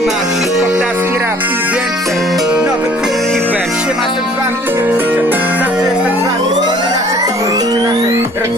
Siema, hip-hop, i rap i więcej. Nowy krótki wers, siema, jestem z wami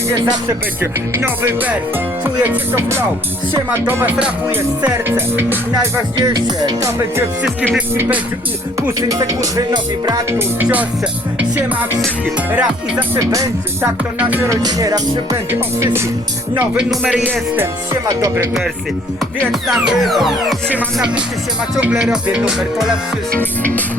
Rodzinie zawsze będzie nowy wers Czujecie to flow, siema, do was rapuje serce. Najważniejsze, to będzie wszystkim bliskim będzie. I kuzynce, kuzynowi, bratu, siostrze Siema wszystkim, rap i zawsze będzie. Tak to nasze rodzinie, rap się będzie o wszystkim Nowy numer jestem, siema, dobre wersy. Więc nagrywam, siema na bicie, siema, ciągle robię numer. To dla wszystkich,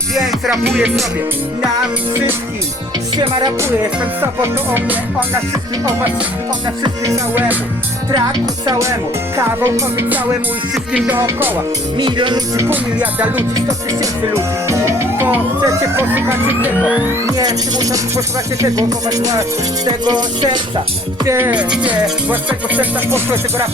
więc rapuję sobie. Nam wszystkim, siema, rapuję Jestem sobą, to o mnie, on na wszystkim, o was wszystkim On na wszystkim całemu, traku całemu Kawałkowi całemu i wszystkim dookoła. Milion ludzi, pół miliarda ludzi, sto tysięcy ludzi bo chcecie posłuchacie tego. Nie, czy muszę posłuchacie tego Bo was ma z tego serca. Gdzie, gdzie? Własnego serca poszło tego rap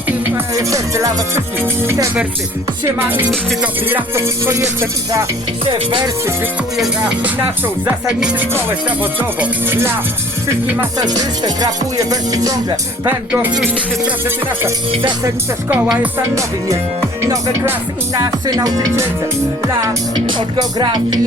i e, serce dla was wszystkich. Te wersy, siema i nigdy dobry rap To wszystko jestem i za te wersy Dziękuję za naszą zasadniczą szkołę zawodową. Dla wszystkich masażystek Rapuję wersy ciągle. Będą słyszycie, sprawdzę ty nasza Zasadnicza szkoła jest tam nowy nie Nowe klasy i nasze nauczycielce. Dla od geografii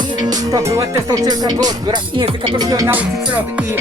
To była też nauczycielka geografii i języka polskiego nauczycielowi.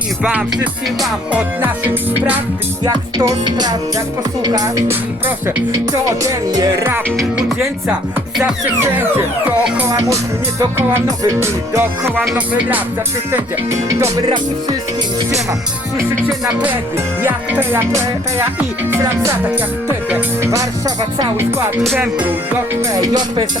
I wszystkim wam, wszystkim wam od naszych praktyk Jak to sprawdza, jak posłuchasz I proszę, to ode mnie rap młodzieńca Zawsze wszędzie, dookoła mózgu, nie dookoła nowy Dookoła nowy rap, zawsze wszędzie. Dobry rap i wszystkim, siema Słyszycie napędy, jak Peja, Peja, i Sramsatak jak Pepe Warszawa, cały skład, Kembru, JP, JP jest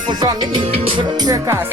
porządny i przekaz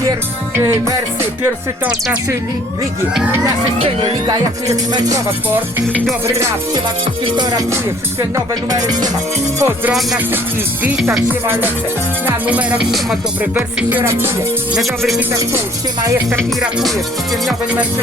Pierwszy wersy, pierwszy to naszej li, ligi. Naszej scenie, liga jak jest meczowa sport. Dobry rap, siema, wszystkim to rapuje. Wszystkie nowe numery siema. Pozdro na wszystkich bitach, siema lepsze. Na numerach siema, dobre wersy się rapuje. Na dobrych bitach tu, siema, jestem i rapuję. Wszystkie nowe numery się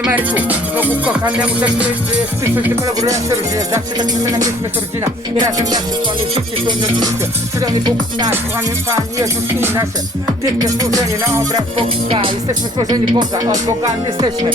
Nowe numerku, Bogu kochanemu, za który spisać do kolaboruję nasze rodziny Zawsze tak chcę napisać rodzina. I razem nasze skłony, szybkie to nocy Cudowny Bóg nasz, kochany Pan Jezus i nasze. Piękne stworzenie na obraz Boga Jesteśmy stworzeni Boga, od Boga jesteśmy.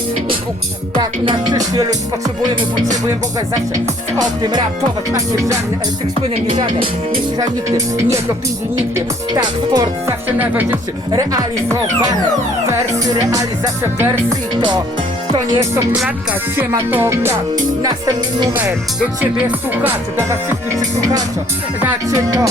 Bóg tak nas wszystkich ludzi potrzebujemy, potrzebujemy Boga zawsze. O tym rapować, a nie żadny Elektryk spłynie nie żaden, nie ściża nigdy Nie dopingi nigdy, tak sport zawsze najważniejszy Realizowane wersy, realizacja wersji to to nie jest to klatka, siema to tak Następny numer do ciebie słuchaczu Do was wszystkich przysłuchaczom Znacie to,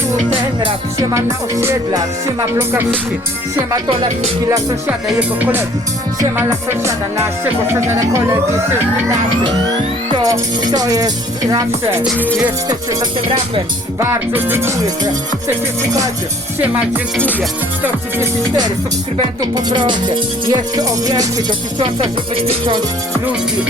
tu ten rap Siema na osiedlach, siema bloka wszystkich Siema to dla wszystkich, dla sąsiada, jego kolegi Siema dla sąsiada, naszego sąsiada kolegi Wszystkich naszych to, to jest zawsze. Jesteście za tym rapem Bardzo dziękuję, że chcecie słuchacie Siema, dziękuję. 134 subskrybentów poproszę Jeszcze o więcej do tysiąca, żeby tysiąc ludzi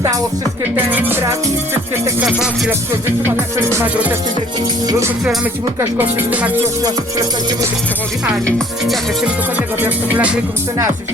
Stało wszystkie te traki Wszystkie te kawałki lepsze życie O naszym nagrotecznym ryku Rozpoczynamy ci Łukasz Goszy Gdy masz coś osób, które są się mówić przechodzi ani. Jaka się dokładnego białego latyku scenarzy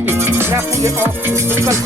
Rapuję o Łukasz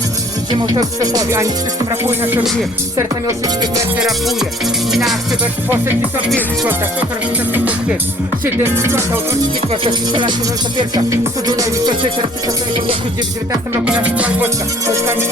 Widzimy to szefowi, ani wszystkim rapuje na rodzinie Serce miał wszystkie wersy rapuje Nasze wersy po 65 szkota Kontra wszystko polskie 70 autorski kwasa 100 lat, 91 Cudu najwyższa trzecia Rosja swojego roku W 19 roku nasza cała Polska Polskami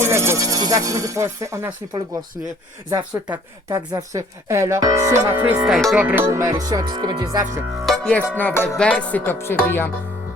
zawsze będzie w Polsce o nas nie poległości Zawsze tak, tak zawsze Elo, siema freestyle Dobre numery, siema wszystko będzie zawsze Jest nowe wersy, to przewijam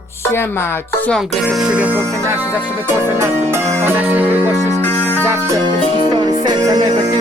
Siema, ciągle to Polsce nasze, zawsze będzie Polsce nasze O naszej niepodległości Zawsze z historii serca najważniejsze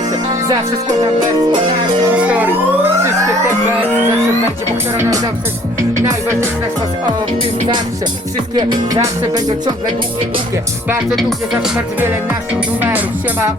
Zawsze składam wers naszej historii. Wszystkie te wersy zawsze będzie nam zawsze. Najważniejsze na sposób O tym zawsze. Wszystkie zawsze będą ciągle długie, długie. Bardzo długie, zawsze bardzo wiele naszych numerów. Siema,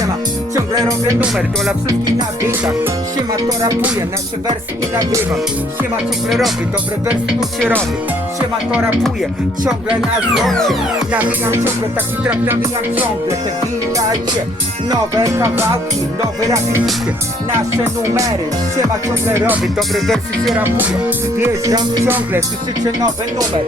siema Ciągle robię numer, to dla wszystkich na bitach Siema to rapuję, nasze wersy nagrywam Siema ciągle robię, dobre wersy tu się robi. Siema to rapuję, ciągle na zlocie Nawijam ciągle, taki trap nawijam ciągle. Te witajcie, nowe kawałki, nowe rapidki Nasze numery, siema ciągle robię Dobre wersy się rapują, wjeżdżam ciągle Słyszycie nowy numer,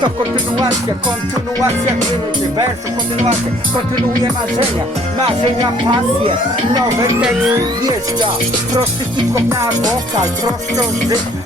to kontynuacja Kontynuacja wiemy, wersów, kontynuacja. Kontynuuję marzenia, marzenia, pasje Nowe teksty wjeżdża Prosty hip-hop na wokal Prosto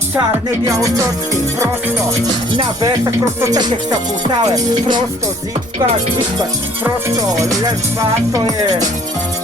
z czarnej białostockiej Prosto. Na wersach Prosto tak jak zapłutałem Prosto z liczba, z Prosto. Lewa to jest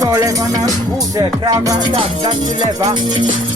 To lewa na górze Prawa tak, znaczy lewa.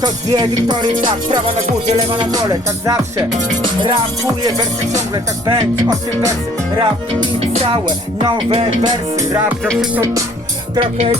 To dwie wiktory tak Prawa na górze, lewa na dole Tak zawsze. Rapuję wersy ciągle Tak będzie, osiem wersy. Rap i całe nowe wersy. Rap zawsze to Trochę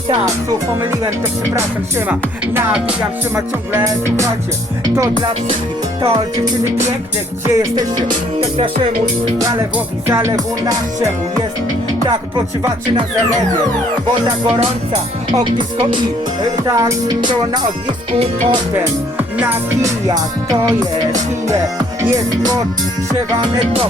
tu pomyliłem, to przepraszam, siema Nawijam, siema ciągle, słuchajcie. To dla wszystkich, to dziewczyny piękne Gdzie jesteście? Tak naszemu zalewowi, zalewu naszemu Jest, tak poczywacie na zalewie. Woda gorąca, ognisko i y, Tak, to na ognisku. Potem Na kijach, to jest kije Jest podgrzewane to,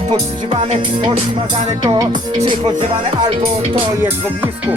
podgrzewane, podsmażane to. Czy podgrzewane albo to jest w ognisku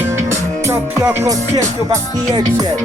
to pioko się kiełbaski jecie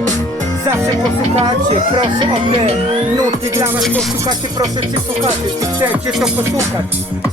Zawsze posłuchacie, proszę o te nuty dla was posłuchacie, proszę czy słuchacie, czy chcecie to posłuchać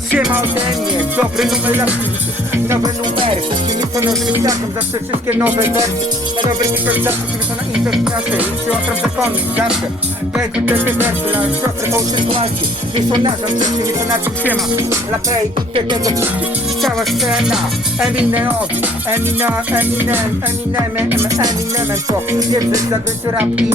Siema ode mnie, dobry numer dla wszystkich, nowe numery Wszystkimi co nowymi startem, zawsze wszystkie nowe wersje Na dobry widok zawsze które są na interpretacji I się otram zakony, zawsze Będą te te wersy dla siostry po uczynkowacji Nie są narzą, wszystkimi co na tym siema Dla play tego wszystkich Cała scena, Eminemowi, Eminem, Eminem, Eminem, Eminem, to wiem, że zagraniczy rap i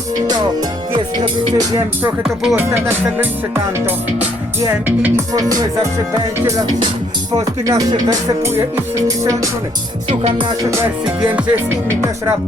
to Wiesz, zagraniczy, wiem, trochę to było standard zagraniczy tamto Wiem i, i posłuchaj, zawsze będzie wszystkich Polskie nasze wersy buje i wszystkich przełączony Słucham nasze wersy, wiem, że jest inny też rap.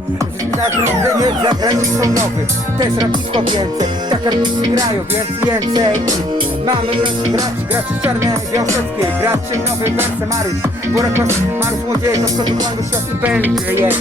Zagraniczy, za granicą nowy, też rap hip więcej. Tak artyści grają, więc więcej. Mamy już graczy, graczy czarne, białostockie Graczy nowe wersy, Mariusz Burak Mariusz Młodzieje, to układu świat i będzie jest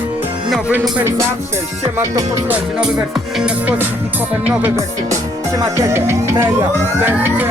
Nowy numer zawsze, siema to posłuchajcie, nowy wers. Na polskim hip-hopem nowe wersy Siema Tete, Peja, będzie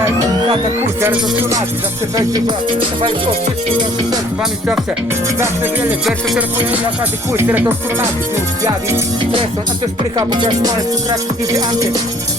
Kata kurka, redoskonalny Zawsze będzie była, to będzie o wszystkim naszym sercu Wami zawsze, zawsze wiele Teraz powiem na każdy kurs, redoskonalny Tu zjawi, Presson, a też prycha Bo ja smalę, cukraczy, DJ Anty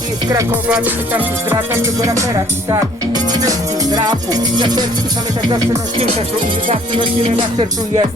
I z Krakowa, czy tam z ratam tego rapera I tak, wszystkich z rapu. Ja sercu pamiętam zawsze nosimy sercu I zawsze nosimy na sercu jest.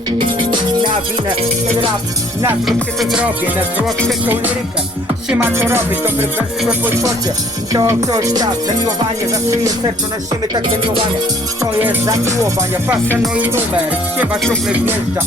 Na winę, ten rap. Na zwrotkę to zrobię, na zwrotkę tą lirykę Siema co robię, dobry wersy w podwodzie To coś tak, zamiłowanie Zawsze jest sercu, nosimy tak zamiłowanie. To jest zamiłowanie, pasja no i numer. Siema ciągle wjeżdża.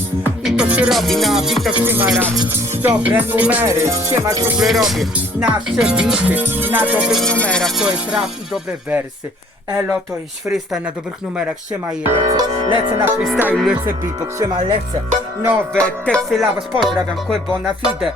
I to się robi na bitach trzyma rap. Dobre numery, siema ciągle robię. Nasze bity, na dobrych numerach To jest rap i dobre wersy. Elo to jest freestyle na dobrych numerach, siema i lecę. Lecę na freestyle, lecę beatbox, siema lecę. Nowe teksty dla was, pozdrawiam Kłębo na fide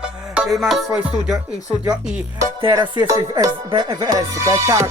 Masz swoje studio i studio i teraz jesteś w SB, w SB tak,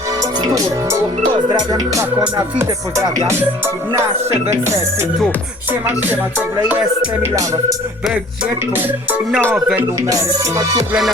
Pozdrawiam Pako na fide, pozdrawiam Nasze wersety tu. Siema, siema, ciągle jestem i dla was Będzie tu. Nowe numery Siema ciągle na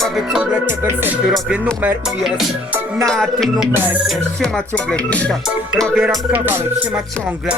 Robię ciągle te wersety, robię numer i jest na tym numerze. Siema ciągle w bitach Robię rap kawałek, siema ciągle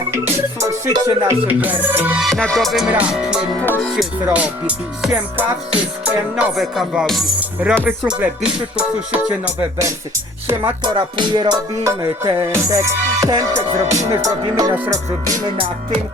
Słyszycie nasze wersy. Na dobrym rapie się zrobi. Siemka wszystkie nowe kawałki. Robię ciągle bity, tu słyszycie nowe wersy. Siema to rapuje, robimy ten tekst. Ten tekst zrobimy, zrobimy nasz rap Zrobimy na tym.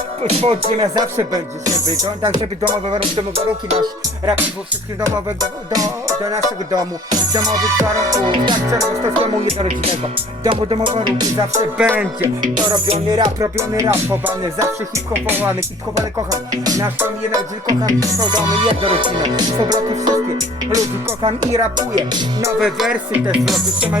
Podziemia zawsze będzie, żeby, tak żeby domowe warunki, domowe warunki nasz rap po wszystkim domowego, do, do naszego domu, domowych warunków, tak czerwego domu jednorodzinnego, domu domowe warunki zawsze będzie, to robiony rap, robiony rap, chowany, zawsze hip-hopowany, hip-hopowany kocham, naszą jednorodzinę kocham, to domy jednorodzinne, powroty wszystkie, ludzi kocham i rapuję, nowe wersy te zwroty, siema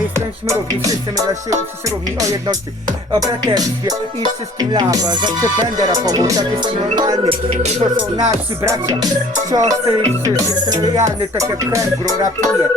jesteśmy równi, wszyscy my dla siebie, wszyscy równi o jedności, o braterstwie i wszystkim lawa, zawsze będę rapował, tak jestem normalny, I to są nasi bracia, siostry i wszyscy, lojalny, tak jak Hemgru rapuje,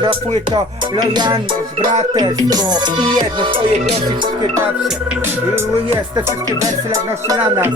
rapuje to lojalność, braterstwo i jedność, o jedności wszystkie zawsze, jest te wszystkie wersy legności dla nas,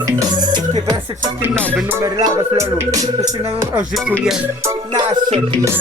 wszystkie wersy, wszystkie nowe, numer dla was, lolu, wszystkie nowe o jest, nasze bity,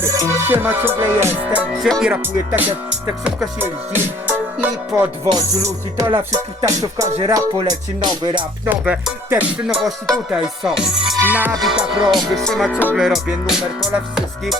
siema ciągle jestem, że i rapuję tak jak, tak wszystko się jeździ, i podwozi ludzi to dla wszystkich taksówkarzy rapu leci nowy rap, nowe teksty nowości tutaj są. Na bitach robię, siema ciągle robię numer to dla wszystkich.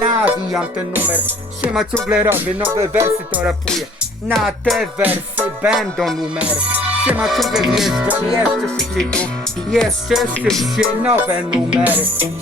Nawijam ten numer, siema ciągle robię nowe wersy to rapuję. Na te wersy będą numery Siema ciągle wjeżdżam, jeszcze szybciej Jeszcze szybciej nowe numery.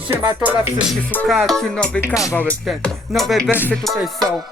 Siema to dla wszystkich słuchaczy nowy kawałek ten. Nowe wersy tutaj są.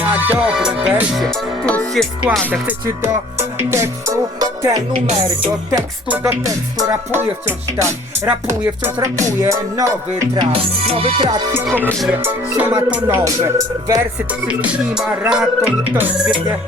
Na dobre wersje Tu się składa, chcecie do tekstu? Te numery Do tekstu, do tekstu Rapuję wciąż tak, rapuję wciąż rapuję Nowy trap, nowy trap hip-hopuje Siema to nowe wersy. To wszystkich ma rad, to nikt to zwiednie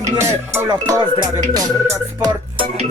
nie, kulo, pozdrawiam, to tak sport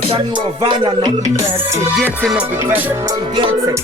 Zamiłowania, no i wersy Więcej nowych wersów, no i więcej.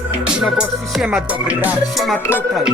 Nowości, siema dobry rap, siema tutaj.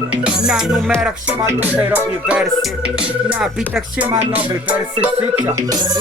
Na numerach siema tutaj robię wersy Na bitach siema nowe wersy życia.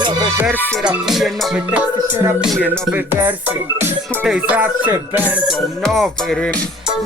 Nowe wersy rapuję, nowe teksty się rapuje Nowe wersy, tutaj zawsze będą Nowy rym,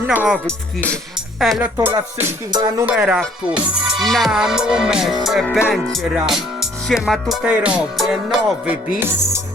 nowy skill Elo to dla wszystkich na numerach tu. Na numerze będzie rap Siema tutaj robię nowy beat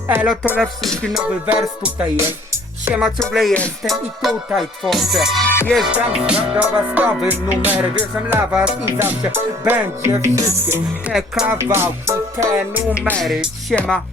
Elo to dla wszystkich nowy wers tutaj jest. Siema ciągle jestem i tutaj tworzę. Wjeżdżam do was nowy numer Wjeżdżam dla was i zawsze będzie wszystkie Te kawałki, te numery. Siema,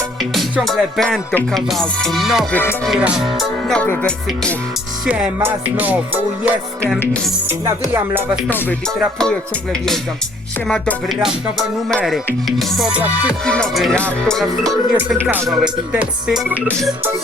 ciągle będą kawałki Nowy beat i rap, nowe wersy tu Siema znowu jestem. Nawijam dla was beat, rapuję, ciągle wjeżdżam Siema dobry rap, nowe numery. To dla wszystkich nowy rap, to dla wszystkich jest ten kawałek Teksty,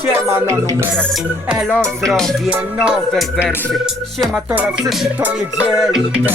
siema na numerach. Elo zrobię nowe wersy. Siema to dla wszystkich, to nie dzieli Te.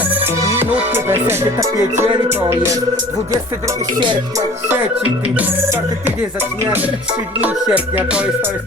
Minuty besedy, tak nie dzieli To jest 22 sierpnia, trzeci tydzień. Czwarty tydzień i trzy dni sierpnia To jest, to jest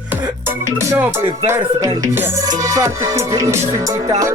nowy wers będzie Czwarty tydzień i trzy dni, tak?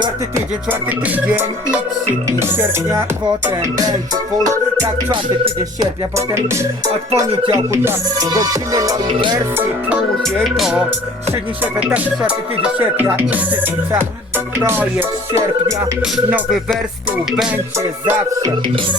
Czwarty tydzień, czwarty tydzień i trzy dni. Sierpnia Potem będzie pół, tak czwarty tydzień sierpnia Potem od poniedziałku tak godziny no i wersy Później to trzy dni sierpnia, tak czwarty tydzień sierpnia i trzy dni tak to jest sierpnia, nowy wers tu będzie zawsze.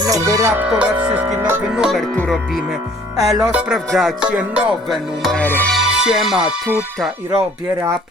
Nowy rap to dla wszystkich, nowy numer tu robimy. Elo sprawdzacie nowe numery. Siema tutaj robię rap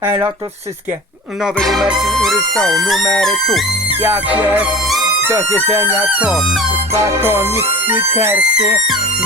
Elo to wszystkie nowe numery, które są, numery tu. Jak jest? Do zjedzenia to Batonik, snickersy,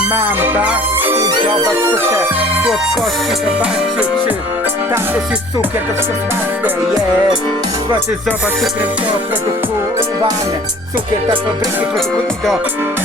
mamba I zobacz co te słodkości zobaczy czy tam też jest cukier, to wszystko smaczne. Jest. Proszę zobacz cukrem co produkowane Cukier tak fabryki produkują i do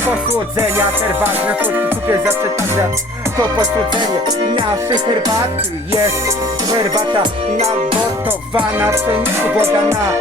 posłodzenia. Herbaty Na słodki cukier zawsze także to posłodzenie. Naszej herbaty jest herbata nagotowana. W pszenicy woda na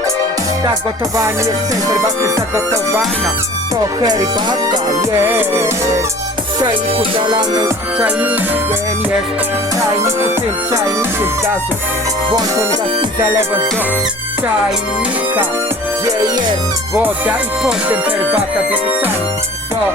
zagotowanie. Jest herbaty zagotowana. To herbata jest. Czajniku zalany czajnikiem jest. Czajniku tym czajnikiem gazu. Włączony gaz i zalewasz do czajnika Gdzie jest woda i potem herbata bierze czajnik Do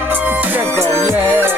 czego jest.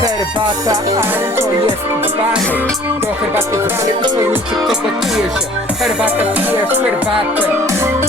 Herbata, ale to jest dzbanek Do herbaty dzbanek i czajniczek to gotuje się. Herbata pijesz herbatę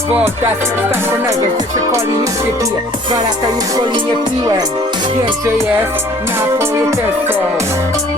Woda z roztakonego, że się coli już nie pije. Dwa lata już coli nie piłem. Wiem, że jest, napoje też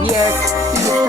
Jest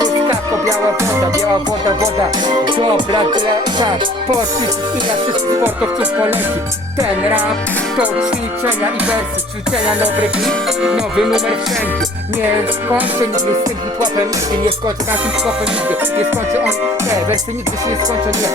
i truskawko, biała woda, biała woda, woda. Dobra dla, tak, poczuć i na wszystkich sportowców poleci. Ten rap to ćwiczenia i wersy Ćwiczenia, nowy beat, nowy numer wszędzie. Nie skończę nigdy z tym hip-hopem Nigdy nie skończę na tym hip-hopem nigdy. Nie skończę on, te wersy nigdy się nie skończą Nie,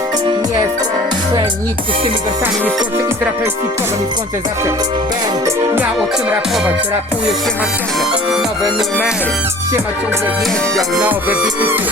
nie skończę nigdy z tymi wersami Nie skończę i z rapem z hip-hopem Nie skończę zawsze. Będę miał o czym rapować Rapuję się ma ciągle Nowe numery Siema ciągle wjeżdżam Nowe bity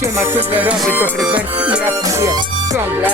ciągle robię dobre wersy i rapuję Ciągle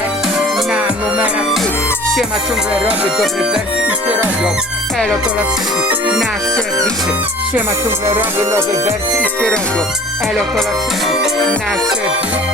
na numerach tu Siema robię dobre wersy i się robią Elo to wszystkich nasze bity Siema robię nowe wersy i się robią Elo to wszystkich nasze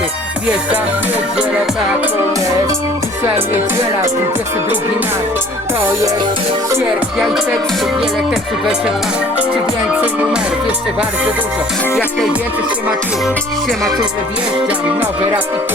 bity Wjeżdżam w niedzielę, tak to jest Dzisiaj niedziela, 22 nasz. To jest sierpnia i tekstu Wiele tekstów weźcie dwa. Czy więcej numerów, jeszcze bardzo dużo. Jak najwięcej się tu. Się ma ciągle wjeżdżam, nowy rap i tu.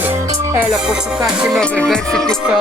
Elo posłuchajcie, nowe wersy tu są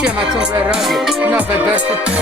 Się ma ciągle robię, nowe wersy tu.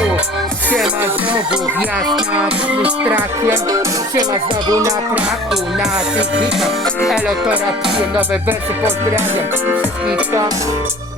Się ma znowu wjazd na z trakiem Się ma znowu na praku, na tych bitach Elo to rapuje, nowe wersy pozdrawiam Wszystkich tam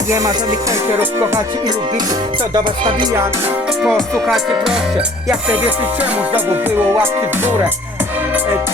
nie ma żadnych hejterów, kochacie i lubicie Co do was nawijam. Posłuchajcie proszę Jak te wiecie czemu znowu było łapki w górę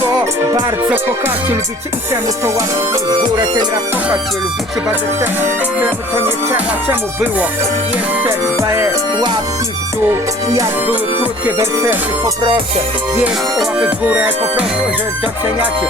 Bo bardzo kochacie, lubicie i czemu to łapki w górę ten rap kochacie, lubicie bardzo czemu, czemu to nie trzeba, czemu było? Jeszcze dwie łapki w dół, jak były krótkie wersety, poproszę, więc o łapy w górę, poproszę, że doceniacie.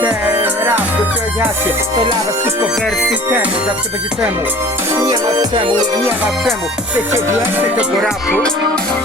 Ten rap, doceniacie, to dla was tylko wersji temu, zawsze będzie temu, nie ma czemu, nie ma czemu, chcecie więcej tego rapu,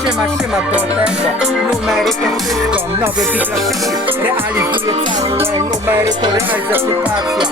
siema, siema do tego, numery to wszystko, nowy beat dla wszystkich, realizuje całe numery, to realizacja,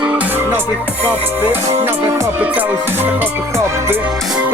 nowy hobby, nowe hobby, całe życie hobby, hobby,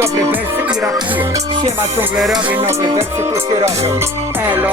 dobre wersy i rapuje, siema ciągle robię, nowe wersy tu się robią, elo,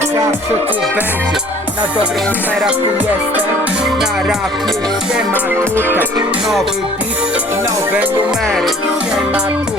zawsze tu będzie, na dobrych numerach tu jestem, na rapie, siema tutaj, nowy beat, nowe numery, siema tu,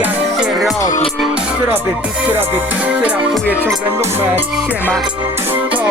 jak się robi, czy robię beat, czy robię beat, czy rapuję ciągle numer, siema,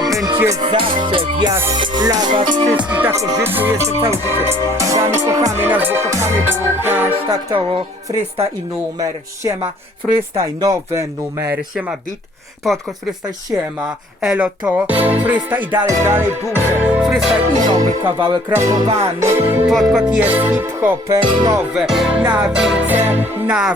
będzie zawsze jak dla was wszystkich, tak o życiu jestem całe życie, Dany kochany, nas bo kochany był nasz, tak to freestyle numer, siema, freestyle, nowe numery, siema beat, podkład freestyle, siema, elo to, freestyle i dalej, dalej duże, freestyle i nowy kawałek rapowany, podkład jest hip-hopem nowe, na wice, na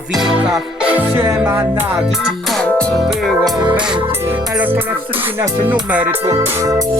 wilkach, siema na wilkach, było, będzie, elo to na wszystkie nasze numery tu,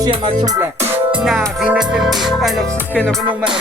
siema ciągle, na beat, elo wszystkie nowe numery,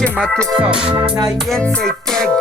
siema tu są, najwięcej tego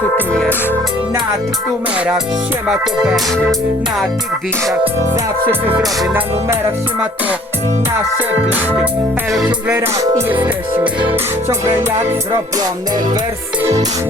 tu jest, na tych numerach, siema to będzie, na tych bitach, zawsze to zrobię, na numerach, siema to, nasze bity, elo ciągle rap i jesteśmy, ciągle jak zrobione wersy,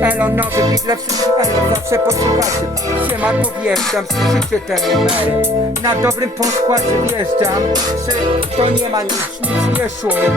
elo nowy bit dla wszystkich, elo zawsze posłuchacie, siema to wjeżdżam, słyszycie te numery, na dobrym podkładzie wjeżdżam, czy to nie ma nic, nic nie szumi,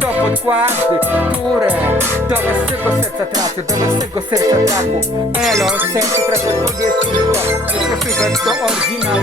to podkłady, które do was serca tracę, do was tego serca traku, elo, serce tracę powierzchni to, jest słychać to oryginał,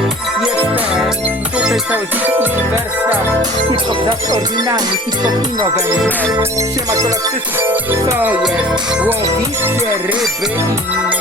jestem, tutaj całe życie uniwersal, hip-hop zawsze oryginalny, hip-hop i nowe numery, siema to dla wszystkich, co jest, łowicie ryby i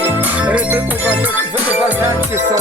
ryby uważacie są,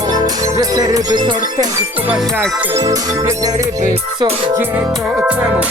że te ryby to rtęgów, uważajcie, biedne ryby, co dzieje to czemu,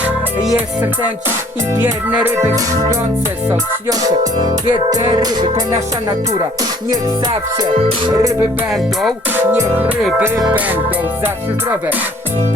jest rtęci i biedne ryby śniące są, śniące, biedne ryby to nasza natura, niech zawsze ryby będą, niech ryby będą zawsze zdrowe,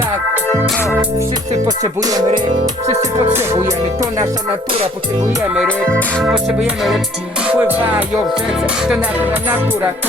tak, no, wszyscy potrzebujemy ryb, wszyscy potrzebujemy, to nasza natura, potrzebujemy ryb, potrzebujemy ryb, pływają w rzece, to nasza natura, to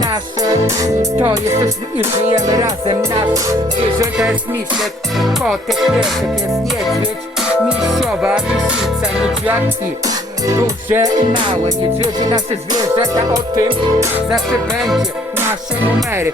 nasze, to jesteśmy i żyjemy razem, nasz zwierzęta jest misek, kotek, piesek jest niedźwiedź, misiowa, misica, niedźwiadki, duże i małe, niedźwiedzie nasze zwierzęta, o tym zawsze będzie nasze numery,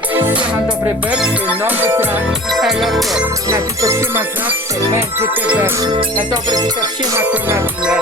mam dobre wersy, nowy track, elo to, na bito się ma zawsze, będzie te wersy, na dobre bito się ma to na winę,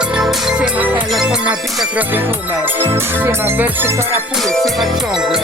się ma elo to na bitach robię numer, się ma wersy to rapuję, się ma ciągle,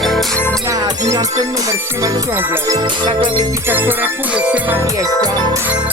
nadmijam ten numer, się ma ciągle, na dobrych bitach to rapuję, się ma wjeżdżam,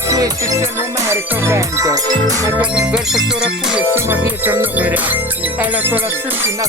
słyszycie numery to będą, na dobrych wersach to rapuję, się ma wjeżdżam numery, elo to na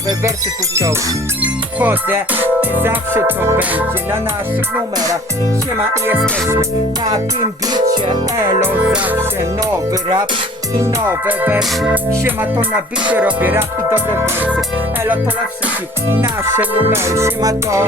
i zawsze to będzie na naszych numerach. Siema jesteśmy na tym bicie. Elo zawsze nowy rap i nowe wersy Siema to na bicie robię rap i dobre wersy Elo to dla wszystkich nasze numery. Siema to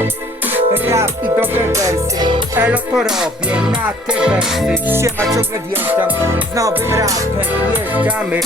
rap i dobre wersy Elo to robię na te wersy Siema ciągle wjeżdżam z nowym rapem. Wjeżdżamy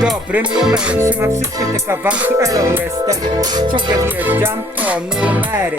dobrym numerem Siema wszystkie te kawałki Elo jestem. Ciągle wjeżdżam to numery.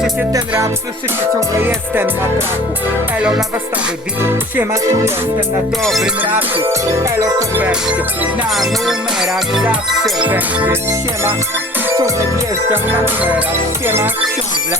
Słyszycie ten rap, słyszycie ciągle jestem na traku. Elo na was stawy beat Siema tu jestem na dobrym rapie. Elo to będzie na numerach zawsze będzie. Siema ciągle wjeżdżam na numerach Siema ciągle.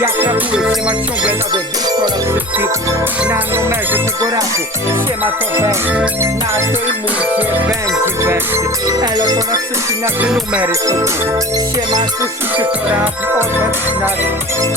Jak rapuję Siema ciągle nowe beat po raz wszystkich Na numerze tego rapu Siema to będzie Na tej muzie będzie wersy. Elo to na wszystkich nasze numery są. Tu Siema słyszycie to rap od was nas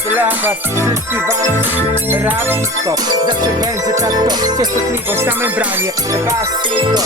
Dla was wszystkich wam Rap i stop Zawsze będzie tak to Ciestotliwość na membranie. Bas i to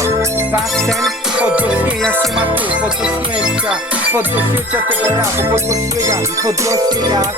Basen Podrośnienia się ma tu. Podrośnięcia życia tego rapu. Podgłośnie rap, podgłośnie rap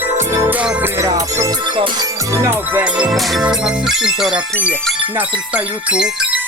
Dobry rap, to wszystko nowe numery Siema wszystkim to rapuje Na freestylu tu.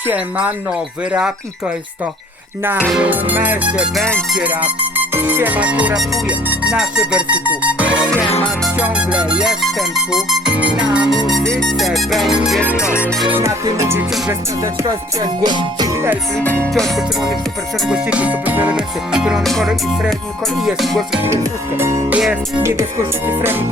Siema nowy rap i to jest to Na numerze będzie rap. Siema tu rapuje Nasze wersy tu. Siema ciągle jestem tu. Na muzyce będzie to Na tym mówię ciągle sprawdzać to jest przegłos GPL Książko czerwonych super przegłosiki Super elementy Czerwony kolor i srebrny kolor i jest. Głosik niebieskie Jest. Niebiesko-żółty srebrnym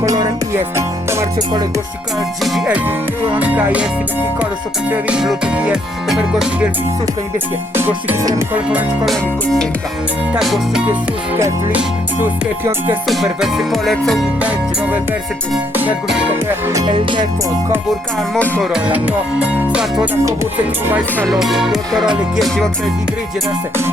kolorem i jest. Zawarcie kolor głosika GPL Czerwonka jest niebieski kolor Super czerwony bluetooth jest. Super głosik wielki wszystko niebieskie. Głosiki srebrny kolor pomarańczy kolorem głosika Tak głosik jest szóstkę zlik Szóstkę, piątkę super. Wersy polecą i będzie nowe wersy. Tu jak głosikowe Elnefo, komórka Motorola To. Światło na komórce typu majstra Motorola G9 hybrydzie nasze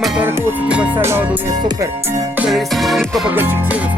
Motor kłócy typu salonu jest super. To jest tylko po gości gdzie jest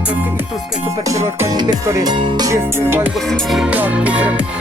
i szóstkę super czerwonka niebiesko jest Jest czerwony głosik i piątki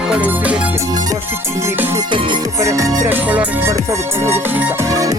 Kolej syryjskie Głosik i flip Szóstkę i super. Trend kolorem barysowy kolor głosika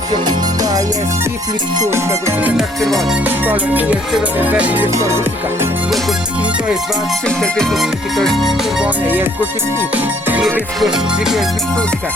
Piątka jest i flip szóstka Głosika tak czerwony. Kolor i jest czerwony wersji jest kolor głosika Jest głosik i to jest 2, 3, 4, 5 głosiki To jest czerwone jest głosik i. Niebiesko jest szóstka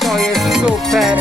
To jest super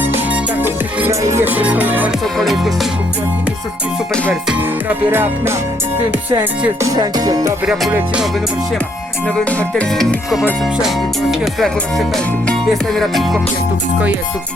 Tak głosiki graje jest kolor są kolej głosików Piątki i szóstki super wersji. Robię rap na tym wszędzie, wszędzie Dobry rap poleci nowy numer siema. Nowy numer teraz wszystko bardzo wszędzie To jest sklepu nasze będzie Jest ten rap, wszystko jest tu, wszystko jest